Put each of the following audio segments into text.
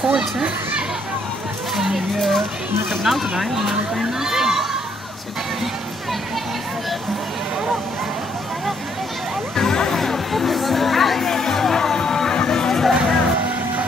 koorts, hè? En die, uh, ik heb nou erbij, maar dan kan je naast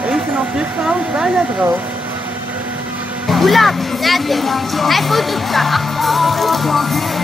Even nog bijna droog. Hoe laat? Hij foto's daar.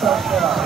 上去。